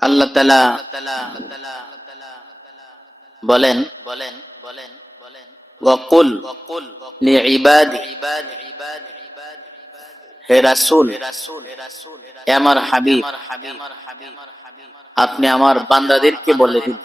আল্লাহ তালা বলেন বলেন বলেন বলেন ওয়াকুল লিইবাদি হে রাসূল, হে আমার হাবিব, আপনি আমার বান্দাদেরকে বলে দিন।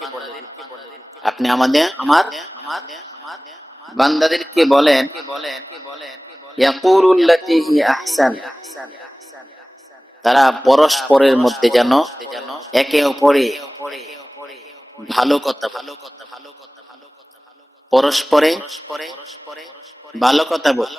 আপনি আমাদের, আমার বান্দাদেরকে বলেন ইয়াকুলুল্লাতি আহসান। তারা পরস্পরের মধ্যে যেন একে অপরে ভালো কথা ভালো কথা ভালো কথা ভালো কথা পরস্পরে ভালো কথা বল।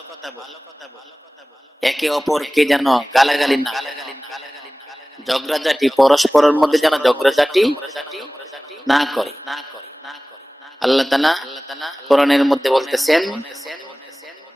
একে অপরকে যেন গালাগালি না ঝগড়াঝাটি পরস্পরের মধ্যে যেন ঝগড়াঝাটি না করে। আল্লাহ তালা কোরআনের মধ্যে বলতেছেন,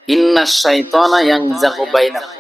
ইন্না শাইতানা ইয়ানজাগু বাইনাকুম।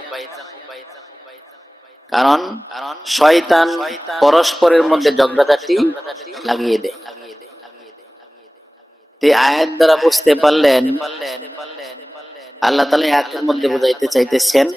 কারণ শয়তান পরস্পরের মধ্যে ঝগড়াঝাটি লাগিয়ে দেয় আয়াত দ্বারা বুঝতে পারলেন, আল্লাহ তালা আয়াতের মধ্যে চাইতেছেন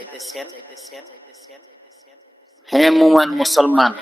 মুমান মুসলমান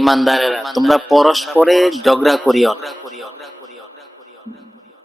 ইমানদারেরা তোমরা পরস্পরে ঝগড়া করিও।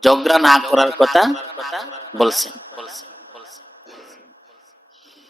ঝগড়া না করার কথা বলছেন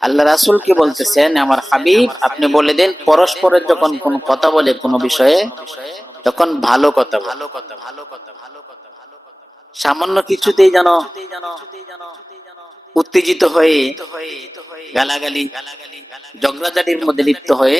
আল্লাহ রাসুল কি বলতেছেন, আমার হাবিব, আপনি বলে দেন, পরস্পরের যখন কোন কথা বলে, কোন বিষয়ে তখন ভালো কথা ভালো কথা ভালো কথা ভালো কথা ভালো কথা সামান্য কিছুতেই যেন উত্তেজিত হয়ে গালাগালি, ঝগড়াঝাটির মধ্যে লিপ্ত হয়ে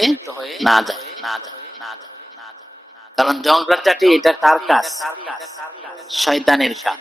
না যায়। কারণ ঝগড়াঝাটি এটা কার কাজ? শয়তানের কাজ।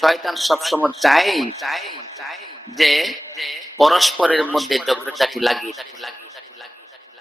শয়তান সবসময় চায় যে পরস্পরের মধ্যে ঝগড়াঝাটি লাগিয়ে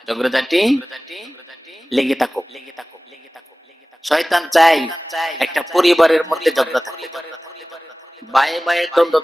ঝগড়াঝাটি লেগে থাকুক। লেগে লেগে শয়তান চাই একটা পরিবারের মধ্যে থাকে দ্বন্দ্ব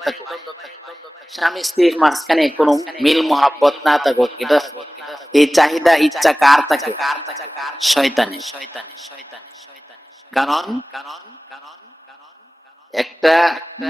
স্বামী স্ত্রীর মাঝখানে কোন মিল মোহাব্বত না থাকুক। এটা এই চাহিদা, ইচ্ছা, কার থাকে? শয়তানে শয়তানে শয়তানে শয়তানে কারণ কারণ কারণ একটা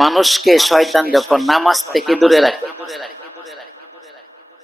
মানুষকে শয়তান যখন নামাজ থেকে দূরে রাখে,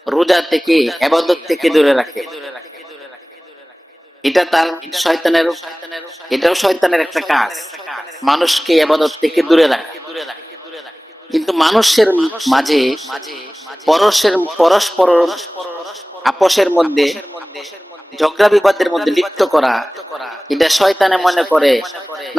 রোজা থেকে এবাদত থেকে দূরে রাখে, এটা তার শয়তানের, এটাও শয়তানের একটা কাজ। মানুষকে এবাদত থেকে দূরে রাখে। কিন্তু মানুষের মাঝে, পরশের পরস্পর আপসের মধ্যে ঝগড়া বিবাদের মধ্যে লিপ্ত করা, এটা শয়তানে মনে করে,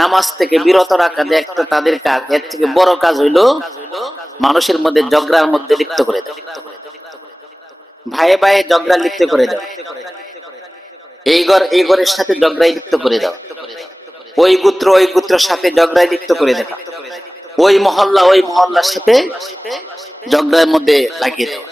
নামাজ থেকে বিরত রাখা যে একটা তাদের কাজ, এর থেকে বড় কাজ হইল মানুষের মধ্যে ঝগড়ার মধ্যে লিপ্ত করে দেয় ভাইয়ে ভাইয়ে ঝগড়া লিপ্ত করে দাও এই ঘর, এই ঘরের সাথে ঝগড়ায় লিপ্ত করে দাও ওই গুত্র, ওই গুত্রের সাথে ঝগড়ায় লিপ্ত করে দাও ওই মহল্লা, ওই মহল্লার সাথে ঝগড়ার মধ্যে লাগিয়ে দাও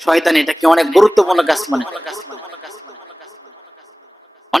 শয়তান এটাকে অনেক গুরুত্বপূর্ণ কাজ মনে করে।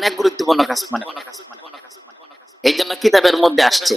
অনেক গুরুত্বপূর্ণ কাজ মনে। এই জন্য কিতাবের মধ্যে আসছে,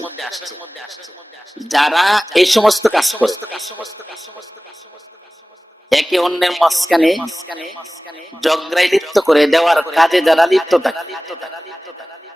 যারা এই সমস্ত কাজ করে, একে অন্যের মাঝখানে ঝগড়ায় লিপ্ত করে দেওয়ার কাজে যারা লিপ্ত থাকে,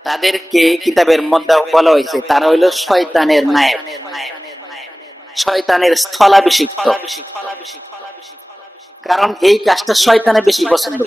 তাদেরকে কিতাবের মধ্যে বলা হয়েছে, তারা হইল শয়তানের নায়ক শয়তানের স্থলাভিষিক্ত। কারণ এই কাজটা শয়তানে বেশি পছন্দ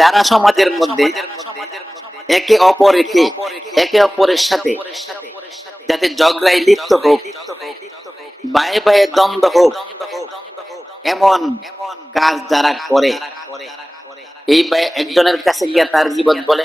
যারা সমাজের মধ্যে একে অপরকে, একে অপরের সাথে যাতে ঝগড়ায় লিপ্ত হোক, বায়ে বায়ে দ্বন্দ্ব হোক, এমন কাজ যারা করে, এই একজনের কাছে গিয়া তার জীবন বলে,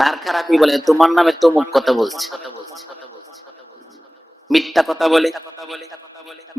তার খারাপই বলে, তোমার নামে তমুক কথা বলছে। মিথ্যা কথা বলে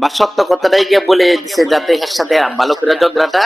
বা সত্য কথাটাই গিয়ে বলে দিছে যাতে এর সাথে ভালো করে ঝগড়াটা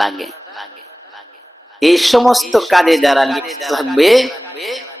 লাগে। এই সমস্ত কাজে যারা লিপ্ত থাকবে,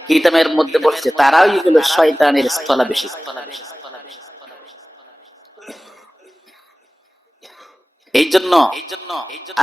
কিতাবের মধ্যে বলছে, তারাই হলো শয়তানের স্থলাবেশী এই জন্য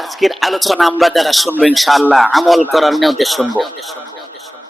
আজকের আলোচনা আমরা যারা শুনব, ইনশাআল্লাহ আমল করার নিয়তে শুনব।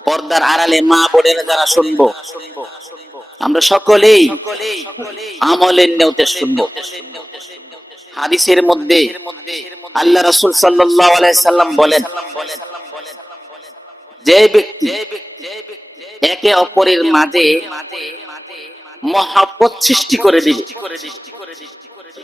পর্দার আড়ালে মা বোনেরা যারা শুনব, আমরা সকলেই আমলের নিয়তে শুনব। হাদিসের মধ্যে আল্লাহ রাসূল সাল্লাম বলেন, যে ব্যক্তি একে অপরের মাঝে মহাব্বত সৃষ্টি করে দিবে,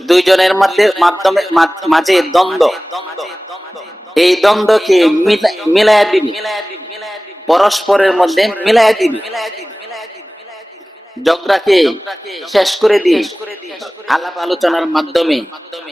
দুইজনের মধ্যে মাধ্যমে মাঝে দ্বন্দ্ব, এই দ্বন্দ্বকে মিলা- মিলায়া দিবি, পরস্পরের মধ্যে মিলায়া দিবি, ঝগড়াকে শেষ করে দিয়ে আলাপ আলোচনার মাধ্যমে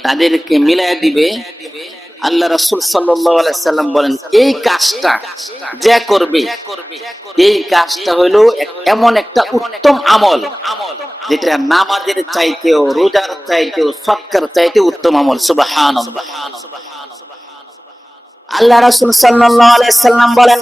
তাদেরকে মিলায়া দিবে। আল্লাহ রাসূল সাল্লাম বলেন, এই কাজটা যে করবে, এই কাজটা হলো এমন একটা উত্তম আমল, যেটা নামাজের চাইতেও, রোজার চাইতেও, সৎকার চাইতে উত্তম আমল। সুবহানাল্লাহ। আল্লাহ রাসূল সাল্লাম বলেন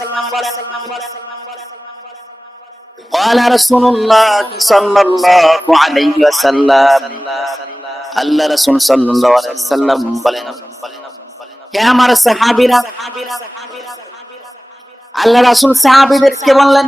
قال رسول الله صلى الله عليه وسلم আল্লাহ রাসূল সাল্লাল্লাহু আলাইহি সাল্লাম বলেন হে আমার সাহাবীরা আল্লাহ রাসূল সাহাবীদেরকে বললেন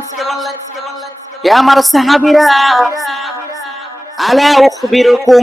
হে আমার সাহাবীরা আলা উখবিরুকুম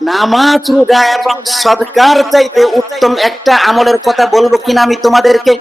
নামাজ, রোজা এবং সদকার চাইতে উত্তম একটা আমলের কথা বলব কিনা আমি তোমাদেরকে?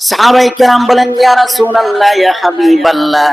সাহাবাই কেরাম বলেন, ইয়া রাসূলুল্লাহ, ইয়া হাবিবাল্লাহ।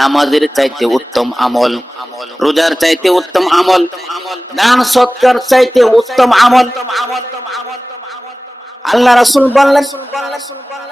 নামাজের চাইতে উত্তম আমল, রোজার চাইতে উত্তম আমল, দান, সৎকার চাইতে উত্তম আমল। আল্লাহ রাসূল বললেন,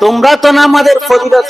তোমরা তো নামাজের ফজিলত